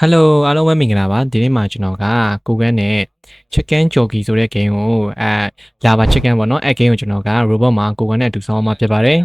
ဟယ်လိုအားလုံးပဲမင်္ဂလာပါဒီနေ့မှာကျွန်တော်ကကိုကန်းနဲ့ Chicken Jockey ဆိုတဲ့ game ကိုအဲလာပါ Chicken ပေါ့နော်အဲ game ကိုကျွန်တော်က robot မှာကိုကန်းနဲ့အတူဆောင်းမှာဖြစ်ပါတယ်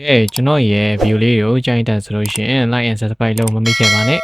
ကဲကျွန်တော်ရဲ့ view လေးကိုကြိုက်တဲ့ဆိုလို့ရှိရင် like and subscribe လုပ်မမိခဲ့ပါနဲ့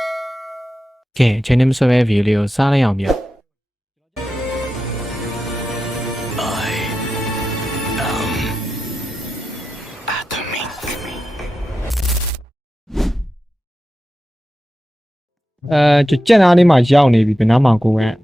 ကဲ channel မဆွဲပဲ view လေးကိုစားလိုက်အောင်ဗျ အဲကြက်နားလေးမှာရောက်နေပြီဘယ်နားမှာကိုကန်း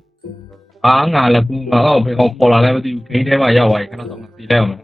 အားငါလည်းဘူးငါတော့ဘယ်ကောင်ပေါ်လာလဲမသိဘူးဂိမ်းထဲမှာရောက်သွားပြီခဏတော့ငါစီလိုက်အောင်မယ်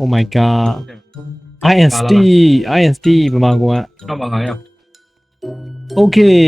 Oh my god I am Steve I am Steve ဘယ်မှာကိုကန်းတော့မှငါရောက် Okay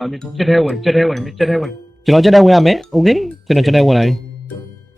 အမေချက်ထဲဝင်ချက်ထဲဝင်ချက်ထဲဝင်ကျွန်တော်ကြက်တဲ့ဝင်ရမယ် Okay ကျွန်တော်ကြက်တဲ့ဝင်လာပြီ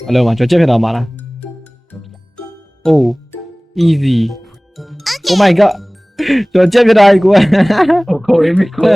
အလုံးမှာကျွန်တော်ကြက်ဖြစ်သွားမှာလား Oh easy Oh my god ကျွန်တော်ကြက်ဖြစ်သွားပြီကိုကန်းဟိုခေါ်ရေးမခေါ်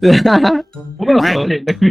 ဘူးမလားလေတကူ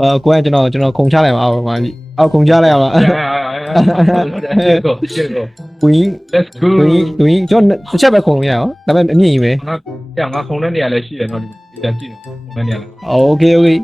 အာကိုကန်းကျွန်တော်ကျွန်တော်ခုံချလိုက်ပါအောင်ပါကြီးအောက်ခုံချလိုက်အောင်လားချက်ကိုချက်ကို Queen let's go Queen Queen ကျွန်တော်တစ်ချက်ပဲခုံလို့ရအောင်ဒါပေမဲ့အမြင့်ကြီးပဲငါညငါခုံတဲ့နေရာလည်းရှိတယ်နော်ဒီတန်ကြည့်နော်ခုံတဲ့နေရာလည်း Okay okay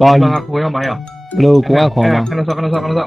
ဘာဒီမှာငါခေါ်ရမှာရဘလို့ကိုကန်းခေါ်မှာခဏစောခဏစောခဏစော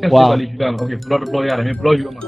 ချက်စီပါလိယူရမယ် okay block deploy ရတယ်မင်း block ယူရမှာ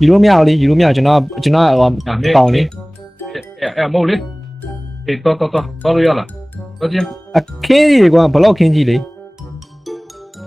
ယူလို့မရဘူးလေယူလို့မရဘူးကျွန်တော်ကျွန်တော်ဟို ဒါမင်း ကောင်းလေ အဲအဲမဟုတ်လေအေးတော့တော့တော့တော့လို့ရလားတော့ချင်း အခင်းကြီးတွေကဘလောက်ခင်းကြီးလေ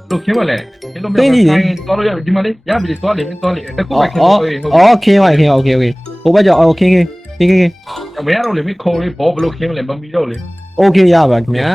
လို့ခင်းမလဲခင်းလို့မ ခင်းကြီးလေ တော့လို့ရဒီမှာလေရပြီသွားလေသွားလေတကူပဲခင်း အော် လို့ဟုတ် အော်ခင်းပါခင်းโอเคโอเคဟိုဘက်ကြောင့်အော်ခင်းခင်းခင်းခင်းခင်း မရတော့လေမခုံလေးဘောဘလို့ခင်းမလဲမမီတော့လေ โอเคရပါခင်ဗျာ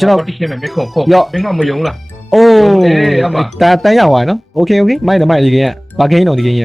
ကျွန်တော်တိခင်းမယ်မခုံခုံမင်းကမယုံလား အိုး အေးအမ တာတန်းရပါနော်โอเคโอเคမိုက်တယ်မိုက်ဒီကင်းကဘာခင်းတော့ဒီကင်းက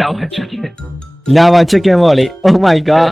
လာဝချက်ခင်း လာပါ chicken ပေါ့လေ oh my god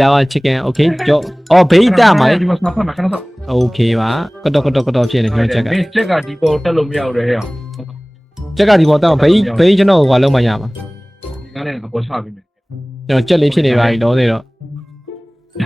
လာပါ chicken โอเคကြောအော်ဘေးတာမှာလေ ဒီမှာစပါမှာခဏစော โอเคပါကတော့ကတော့ကတော့ဖြစ်နေကျွန်တော်ချက်က မင်းချက်ကဒီပေါ်တက်လို့မရဘူးလေဟဲ့အောင် ချက်ကဒီပေါ်တောင်းဘေးဘေးကျွန်တော်ဟိုလုံးမရမှာ ဒီကနေ့အပေါ်ချပြီးမယ် ကျွန်တော်ချက်လေးဖြစ်နေပါပြီတော့သေးတော့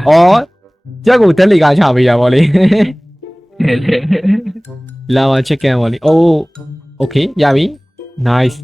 အော်ချက်ကိုတက်လေကားချပေးတာပေါ့လေ ဟဲ့လေ လာပါ chicken ပေါ့လေအိုးโอเคရပြီ nice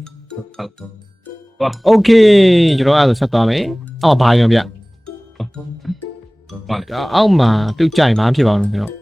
โอเคကျွန်တော်အဲ့ဒါဆိုဆက်သွားမယ်အော်ဘာရောဗျ ဟုတ်လေ ဒါအောက်မှာပြုတ်ကြိုင်မှာဖြစ်ပါအောင်ကျွန်တော်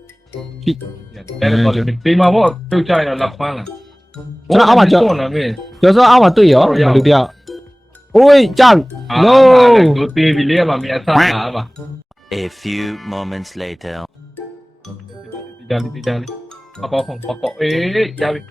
တယ်တော့ဒီမှာပေါ့ပြုတ်ကြရင်တော့လက်ခွမ်းလားတော့နော်မင်း ကျော်စောအောက်မှာတွေ့ရော ဟုတ်ရော လူတယောက်အိုးကြပြီ No ကိုတေးပြီလေမှာမင်းအဆာပါပါ A few moments later. ဒီကြလေးဒီကြလေးအပေါဖုံပေါအေးရပြီ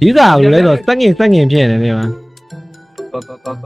ဒီစာဘယ်လိုလဲဆိုတော့စက်ငင်စက်ငင်ဖြစ်နေတယ်မှာ တော့တော့တော့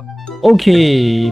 โอเค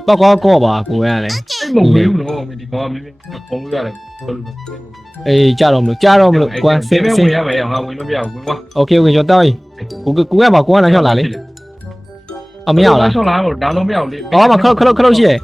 ပောက်ကောကောပါကိုရရတယ် အဲ့မဝေးဘူးနော်မင်းဒီကောင်ကမင်းပုံလို့ရတယ်ဘယ်လိုလဲ အေးကြတော့မလို့ကြတော့မလို့ကွာစင် မင်း စင် ဝင်ရမယ်ငါဝင်လို့မရဘူးဝင်သွား โอเคโอเคကျွန်တော်တောင်းရင်ကိုကိုကပါကိုကလမ်းလျှောက်လာလေအမရလား လမ်းလျှောက်လာတော့ဒါလုံးမရဘူးလေ အော်မခလုတ်ခလုတ်ခလုတ်ရှိရဲ့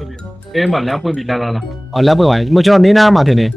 အေးမလမ်းပွင့်ပြီလာလာလာ အော်လက်ပွင့်ပါမကျွန်တော်နင်းနာမှာထင်တယ်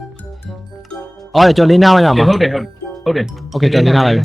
အော်ကျွန်တော်နင်းနာမှာရမှာ ဟုတ်တယ်ဟုတ်တယ်ဟုတ်တယ် โอเคကျွန်တော်နင်းနာလိုက်ပြီ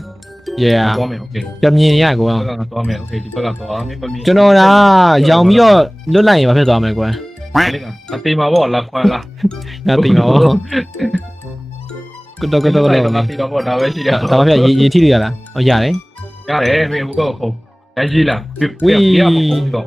yeah သွားမယ်โอเค ပြမြင်ရကိုက ဘက်ကသွားမယ်โอเคဒီဘက်ကသွားမင်းမမီ ကျွန်တော်ကရောင်ပြီးတော့လွတ်လိုက်ရင်ဘာဖြစ်သွားမလဲကွာ လေးကအသေးမှာပေါ့လာခွမ်းလား ငါသိတော့ကတော့ကတော့ကတော့ လာသေးတော့ပေါ့ဒါပဲရှိတယ် ဒါမှပြရေရေထိရလားဟောရတယ် ရတယ်မင်းဟိုကောခုံရကြီးလားပြပြပြတော့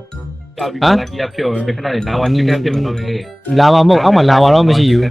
ကြာပြီလာကြီးဖြောမယ်ခဏလေးလာဝချစ်ကန်ပြမလို့လေ လာပါမဟုတ်အောက်မှာလာပါတော့မရှိဘူး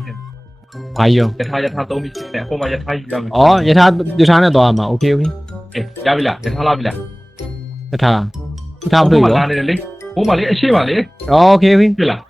ဘာကြီးရော ယထာယထာသုံးပြီးရှင်းတယ်အပေါ်မှာယထာယူရမယ် ဩယထာယထာနဲ့သွားမှာโอเคโอเค အေးရပြီလားယထာလာပြီလား ယထာယထာမတွေ့ရော လာနေတယ်လေဘိုးမလေးအရှိမလေး โอเคโอเค ပြီလား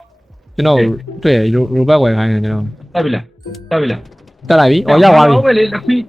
ကျွန်တော်တွေ့ရိုဘတ်ဝယ်ခိုင်းတယ်ကျွန်တော် တက်ပြီလားတက်ပြီလား တက်လိုက်ပြီဩရောက်သွားပြီ ဟုတ်ပဲလေလက်ခွီး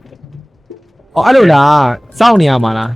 ဩအဲ့လိုလားစောင့်နေရမှာလား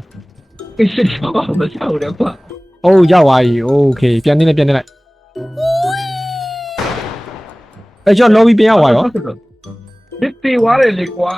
အရှိတော့မချောက်တယ်ကွာ အိုးရောက်သွားပြီโอเคပြန်နေလိုက်ပြန်နေလိုက် အဲ့ကျွန်တော် lobby ပြန်ရောက်သွားရော ဘစ်တီဝါတယ်လေကွာ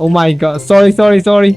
Oh my god sorry sorry sorry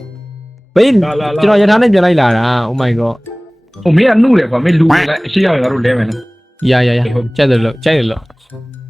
ဘယ်လာလာလာ ကျွန်တော်ရထားနဲ့ပြန်လိုက်လာတာ Oh my god ဟိုမင်းကနှုတ်တယ်ကွာမင်းလူတွေလည်းအရှိရအောင်ငါတို့လဲမယ်နော် ရရရဟုတ် ကြိုက်တယ်လို့ကြိုက်တယ်လို့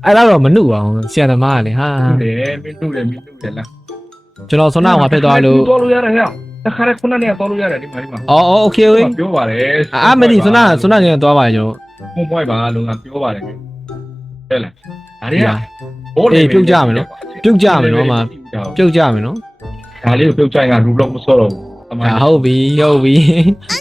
အဲ့ဒါတော့မနှုတ်အောင်ဆရာသမားကလေဟာနှုတ်တယ်မင်းနှုတ်တယ်မင်းနှုတ်တယ်လားကျွန်တော်ဆွမ်းနာဟွာဖြစ်သွားလို့တော်လို့ရတယ်ဟဲ့တခါတည်းခုနကနေတော်လို့ရတယ်ဒီမှာဒီမှာအော်အော် okay okay ပြောပါတယ်အာမဒီဆွမ်းနာဆွမ်းနာငယ်သွားပါကျွန်တော် မှုမွိုက်ပါလို့ငါပြောပါတယ်ဟဲ့လား ဒါတွေကပြုတ်ကြမယ်နော်မှာပြုတ်ကြမယ်နော်ဒါလေးကိုပြုတ်ကြရင်ကရူဘလော့မဆော့တော့ဘူးအမှန်အာဟုတ်ပြီဟုတ်ပြီ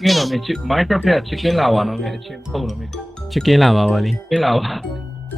ကင်းတော့မင်း Minecraft က chicken လာပါတော့မင်းအချင်းပုံတော့မင်း chicken လာပါပါလေ chicken လာပါ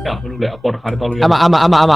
ရဘလို့လဲအပေါ်တစ်ခါတော့လို့ရအမအမအမအမ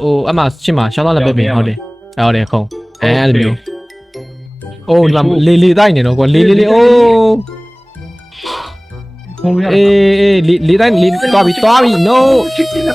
ဟိုအမရှင်းမှာရှောင်းတော့လည်းပဲပြင်ဟုတ်တယ်ဟုတ်တယ်ခုံအဲအဲ့လိုမျိုးအိုးဒီမှာလေလေတိုက်နေတော့ကွာလေလေလေအိုးခုံရအေးအေးလေလေတိုက်လေသွားပြီသွားပြီ no ချစ်ချစ်လာ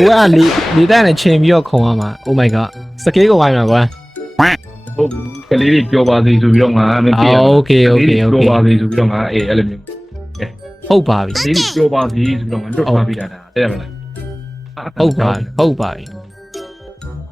ကိုကလေလေတိုက်နဲ့ချိန်ပြီးတော့ခုံရမှာ oh my god စကေးကိုဝိုင်းမှာကွာ ဟုတ်ကလေးတွေပြောပါစေဆိုပြီးတော့ငါမသိရ โอเคโอเคโอ ပြော เค ပါစေဆိုပြီးတော့ငါအေးအဲ့လိုမျိုး ဟုတ်ပါပြီ လေးပြောပါစေဆိုပြီးတော့ငါလွတ်ထားပြီးတာဒါတဲ့မလား ဟုတ်ပါပြီဟုတ်ပါပြီ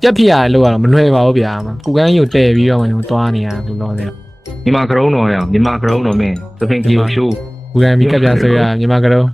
ကြက်ဖြစ်ရလို့ကတော့မနှွဲပါဘူးဗျာမကုကန်းရုပ်တဲ့ပြီးတော့ကျွန်တော်သွားနေရဘူးလို့လေ ညီမကရုံးတော်ရအောင်ညီမကရုံးတော်မင်းသပင်ကြီးရှိုး ကုကန်းပြီးကပ်ပြဆွဲရမြန်မာကတော့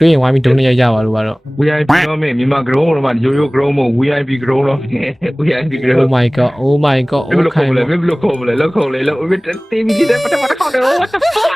တွေ့ရင်ဝိုင်းပြီးဒုံးနေရကြပါလို့ပါတော့ VIP တော့မင်းညီမကရုံးတော်မှာရိုးရိုးကရုံးမဟုတ် VIP ကရုံးတော်မင်း VIP ကရုံး oh my god oh my god ဘယ်လိုခေါ်မလဲဘယ်လိုခေါ်မလဲလောက်ခေါ်လေလောက်တေးမီတဲ့ပထမတစ်ခေါက်တော့ what the fuck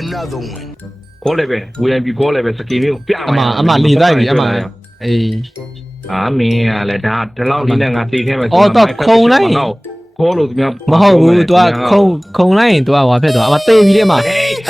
Another one. ခေါ်လေပဲ VIP ခေါ်လေပဲစကီမျိုးပြအမအမလေတိုက်ပြီအမအေးအာမင်းကလည်းဒါဒီလောက်လေးနဲ့ငါတေးခဲ့မယ်အော်တော့ခုံလိုက် ခေါ်လို့သူများမဟုတ်ဘူး तू ကခုံခုံလိုက်ရင် तू ကဟွာဖြစ်သွားအမတေးပြီလေအမ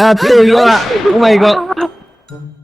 အာတေးပြီတော့ oh my god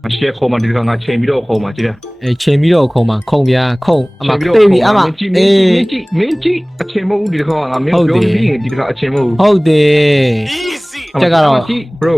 မရှေ့ခေါ်မှဒီကငါချိန်ပြီးတော့ခေါ်မှကြည့်ရအေးချိန်ပြီးတော့ခုံမှာခုံဗျာခုံအမချိန်တေးပြီအမကြည့်အေးမင်းကြည့်မင်းကြည့်အချိန်မဟုတ်ဒီကငါမင်းဟုတ်တယ်ပြောပြီးရင်ဒီကအချိန်မဟုတ်ဟုတ်တယ် Easy. ချက်ကတော့ကြည့် bro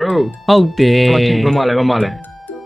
bro ဟုတ်တယ်မကြည့်မမလဲမမလဲ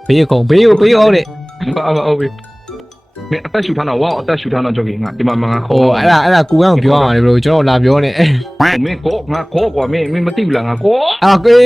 ဘေးခုံဘေးကိုဘေးဟုတ်တယ်အမဟုတ်ပြီ မင်းအသက်ရှူထားတော့ဝါအသက်ရှူထားတော့ jogging ကဒီမှာမှာဟိုခေါ်အဲ့ဒါအဲ့ဒါကူကောင်ပြောရမှာလေဘလို့ကျွန်တော်လာပြောနေအဲ့မင်းကောငါကောကွာမင်းမင်းမသိဘူးလားငါကော အာကေ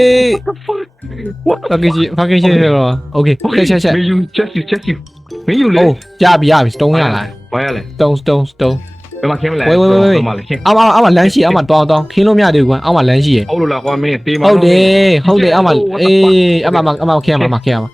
what ဖာကင်ကြီးဖာကင်ကြီးရော okay ချက်ချက်ချက် မင်း you just you just you မင်း you လေ အိုးရပြီရပြီတုံးရလားဘာရလဲတုံးတုံးတုံး ဘယ်မှာခင်းမလဲဝေးဝေးဝေးဝေး ဘာမှလဲခင်းအောက်မှာအောက်မှာလမ်းရှိအောက်မှာတောင်းတောင်းခင်းလို့မရသေးဘူးကွာအောက်မှာလမ်းရှိရဟုတ်လို့လားကွာမင်းတေးမှာ ဟုတ်တယ်ဟုတ်တယ်အောက်မှာအေးအောက်မှာအောက်မှာခင်းရမှာအောက်မှာခင်းရမှာ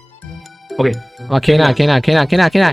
Okay. အောက်မှာခင်းတာခင်းတာခင်းတာခင်းတာခင်းတာ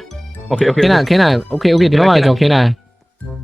โอเคโอเค ခင်းတာခင်းတာโอเคโอเคဒီမှာကျွန်တော်ခင်းတာ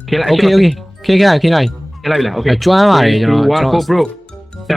ခင်းလိုက် โอเคโอเคခင်းခင်းတာခင်းတာ ခင်းလိုက်ပြီလားโอเค ကျွမ်းပါတယ်ကျွန်တော် 1 ကျွန် go တော် bro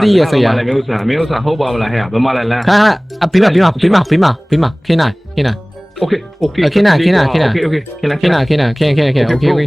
တိရဆက်ရ မင်းဥစားမင်းဥစားဟုတ်ပါမလားဟဲ့ဘယ်မှာလဲလမ်း ခါခါအဘေးမှာဘေးမှာဘေးမှာဘေးမှာဘေးမှာခင်းတာခင်းတာ โอเคโอเค ခင်းတာခင်းတာခင်းတာ โอเคโอเคခင်းလိုက် ခင်းတာခင်းတာခင်းခင်းခင်းโอเคโอเค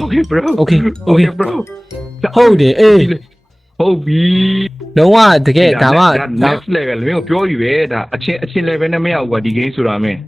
โอเค bro Okay, okay. bro ဟုတ်တယ်အေး ဟုတ်ပြီ လုံးဝတကယ်ဒါမှဒါ next level မင်းကိုပြောယူပဲဒါအချင်းအချင်း level နဲ့မရဘူးကွာဒီ game ဆိုတာမင်း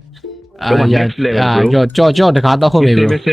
အာရအာကြောကြောကြောတကားတော့ဟုတ်ပြီဘရိုမစခ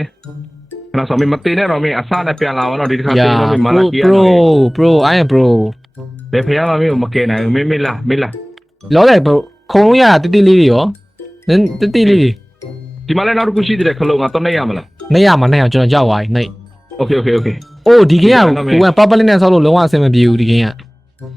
ဏဆောင်မင်းမတင်နဲ့တော့မင်းအစနဲ့ပြန်လာတော့ဒီတစ်ခါယာတင်တော့မင်းမလာ bro ကြီးရ bro တော့ bro I am bro ဘယ်ဖျားမမင်းကိုမကယ်နိုင်ဘူးမင်းမလာမင်းလာလောတယ် bro ခုံလုံးရတတိလေးတွေရောနင်းတတိလေးတွေဒီမှာလည်းနောက်တစ်ခုရှိသေးတယ်ခလုံးကတော့နေရမလားနေရမှာနေရကျွန်တော်ကြောက်သွားပြီနေ Okay okay okay အိုးဒီကင်းကကိုကပပလေးနဲ့ဆောက်လို့လုံးဝအဆင်မပြေဘူးဒီကင်းက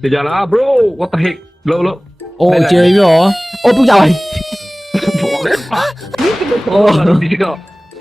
ဒီကြလား bro what the heck လို့လို့အိုးကျေပြီးတော့အိုးပူကြပါ ပြီ Oh, ဒီကတော့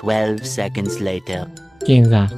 12 seconds later. ကင်းစား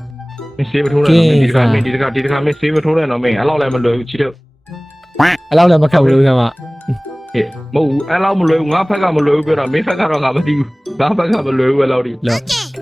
မင်းစေးမထိုးနဲ့နော်မင်းဒီကမင်းဒီကဒီကမင်းစေးမထိုးနဲ့နော်မင်းအဲ့လောက်လည်းမလွယ်ဘူးချီတော့အဲ့လောက်လည်းမခက်ဘူးလို့ကမှဟေ့မဟုတ်ဘူးအဲ့လောက်မလွယ်ဘူးငါဖက်ကမလွယ်ဘူးပြောတာမင်းဖက်ကတော့ငါမသိဘူးငါဖက်ကမလွယ်ဘူးအဲ့လောက်ဒီ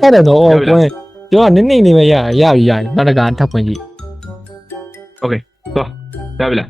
အဲ့တယ်တော့အော်ကွင်းကျွန်တော်နင်းနေနေပဲရရပြီရပြီနောက်တကထပ်ပွင့်ကြည့်ရပြီလား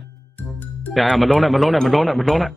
ရရမလုံးနဲ့မလုံးနဲ့မလုံးနဲ့မလုံးနဲ့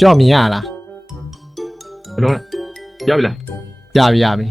ကျွန်တော်မြင်ရလားမလုံးနဲ့ ရပြီလားရပြီရပြီ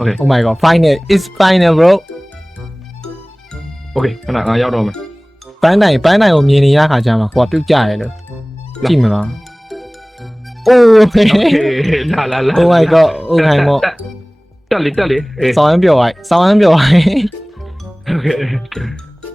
Okay. oh my god final is final bro Okay ခဏငါရောက်တော့မယ်ပန်းတိုင်ပန်းတိုင်ကိုမြင်နေရခါကျမှဟိုကပြုတ်ကြရလို့ကြည့်မလား oh Okay လာလာလာ oh my god oh my god တက်လေတက်လေအေး ဆောင်းရမ်းပြော်လိုက်ဆောင်းရမ်းပြော်လိုက် Okay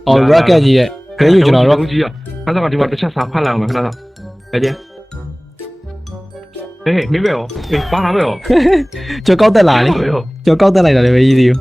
အော် rocket ကြီးရဲ့ခဲယူကျွန်တော် rocket ကြီးอ่ะအဲ့ဒါကဒီမှာတစ်ချက်စာဖတ်လိုက်အောင်ခဏတော့လေကျ ဟေးမင်းပဲရောအေးပါလာပဲရောကျော်ကောက်တက်လာလေပဲရောကျော်ကောက်တက်လိုက်တာလည်းပဲကြီးသေးဘူး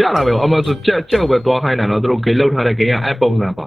ရလာပဲရောအမဆိုကြက်ကြက်ပဲသွားခိုင်းတယ်နော်သူတို့ဂိမ်းလောက်ထားတဲ့ဂိမ်းကအဲ့ပုံစံပါ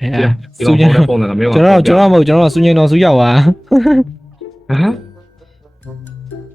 အဲဒီစူကောင်ညင်ပုံစံကမျိုးကျွန်တော်ကျွန်တော်မဟုတ်ကျွန်တော်စူညင်တော်စူရောက်ပါဟမ်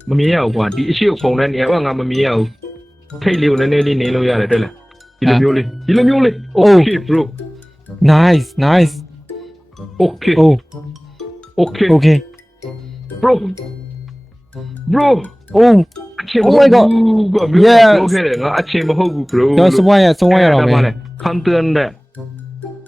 မမြင်ရဘူးကွာဒီအရှိကိုပုံတဲ့နေရာကငါမမြင်ရဘူးထိတ်လေးကိုနည်းနည်းလေးနေလို့ရတယ်တဲ့လားဒီလိုမျိုးလေးဒီလိုမျိုးလေး okay bro nice nice okay oh okay okay bro bro oh အချင်းမ Oh ဟုတ် my god. ဘူးကွာမျိုး Yeah. ပြောခဲ့တယ်ငါအချင်းမဟုတ်ဘူး bro ကျွန်တော်စပွားရဆုံးဝရတော့မယ်ခံတန်တဲ့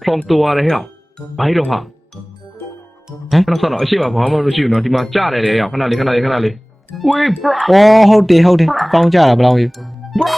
ဖုံတော်ရဲဟဲ့ဘိုင်းတော့ဟာဟမ်ခဏဆောတော့အရှိမဘာမှမရှိဘူးနော်ဒီမှာကြားတယ်လေဟဲ့ခဏလေးခဏလေးခဏလေးဝေး bro အော်ဟုတ်တယ်ဟုတ်တယ်ပေါင်းကြတာဘယ်လောက်ကြီး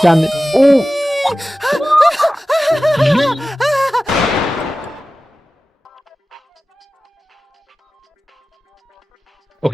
ကြမ်းအိုး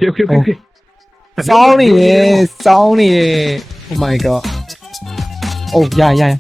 오케이 오케이 오케 이. 싸우니 싸우 니. 오 마이 갓. 오 야 야.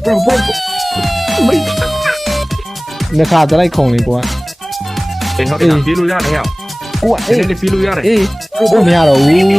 브로 브 로. 내 카드 라이 콩이 고. เองเขาไปทำพี่รู้ยากแล้ว 고. เล่น 에이 ได้พี่รู้ยากเลย 에 이. 오 미야 로. 레니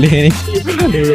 เร็ว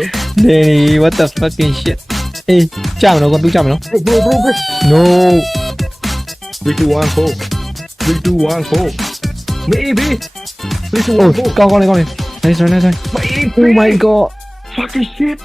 레니 what the fucking shit. 에 이. 잠깐 만. 그럼 잠깐 만. ๆ no. วิจูอันโค 3 2 1 4 maybe 3 2 โอ้ 1 4 ကောင်းကောင်းလေးကောင်းလေး nice nice nice maybe oh my god fucking shit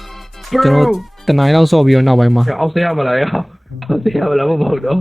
ကျွန် bro တော်တနိုင်လောက်ဆော့ပြီးတော့နောက်ပိုင်းမှာ အောင်စရမလားရအောင်စရမလားမဟုတ်တော့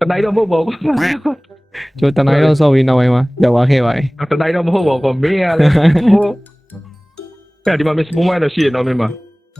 တနိုင်တော့မဟုတ်ပါဘူး ကျွန်တော်တနိုင်လောက်ဆော့ပြီးနောက်ပိုင်းမှာရောက်သွားခဲ့ပါတယ် တနိုင်တော့မဟုတ်ပါဘူးမင်းရတယ်ဟိုအဲ့ဒီမှာမစ်ပုံမိုင်းတော့ရှိရတော့မင်းမ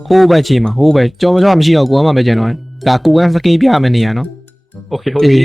ဟိုးပဲချီမှာဟိုးပဲကြော်မကြော်မရှိတော့ကိုကမှပဲကျန်တော့ဒါကိုကန်စကင်းပြမယ်နေရနော် โอเคဟုတ်ပြီ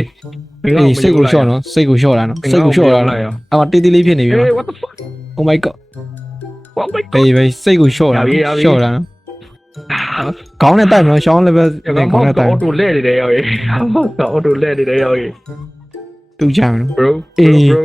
အေးစိတ်ကိုလျှော့နော်စိတ်ကိုလျှော့တာနော်စိတ်ကိုလျှော့တာနော်အမတေးသေးလေးဖြစ်နေပြီဟေးနော် what the fuck oh my god what my ဘေးဘေးစိတ်ကိုလျှော့တာရပြီရပြီလျှော့တာနော်ခေါင်းနဲ့တိုက်မလို့ရှောင်း level god နဲ့ခေါင်းနဲ့တိုက်အော်တိုလဲနေတယ်ရောရေးအော်တိုလဲနေတယ်ရောရေးတူချမ်းနော် bro အေး bro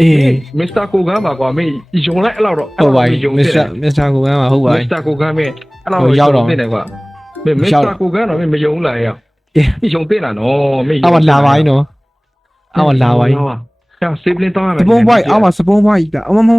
အေးမစ္စတာကိုကမ်းပါကွာမင်းယုံလိုက်အဲ့လောက်တော့ဟုတ်ပါပြီ Mr. Mr. ကိုကမ်းမှာဟုတ်ပါမပြီစ္စတာကိုကမ်းမင်းအဲ့လောက်ဟိုရောက်တော့သိနေကွာမင်းမစ္စရောက်တာတော့ကိုကမ်းတော့မင်းမယုံလာရအေး မယုံတင်တာနော်မယုံအော်လာပါရင်နော်အော်လာပါရင်ကျောင်းစေးပလင်းတော့ရမယ်စပွန်ဘွိုက်အော်မှာစပွန်ဘွိုက်တာအမမ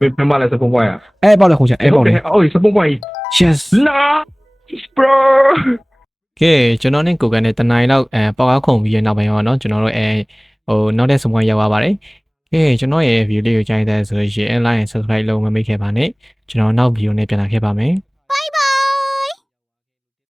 ဘယ်မှာလဲစပွန်ဘွိုက်อ่ะအဲပေါ့လေခုချအဲပေါ့လေအော်စပွန်ဘွိုက် Yes လာ bro ကဲကျွန်တော်နဲ့ကိုကန်နဲ့တနိုင်လောက်အဲပေါကားခုံပြီးရနောက်ပိုင်းရောနော်ကျွန်တော်တို့အဲဟိုနောက်တဲ့စပွန်ရောက်ပါပါတယ်ကဲကျွန်တော်ရဲ့ video လေးကိုကြိုက်တဲ့ဆိုလို့ရှိရင် like and subscribe လုပ်မမိတ်ခဲ့ပါနဲ့ကျွန်တော်နောက် video နဲ့ပြန်လာခဲ့ပါမယ် Bye bye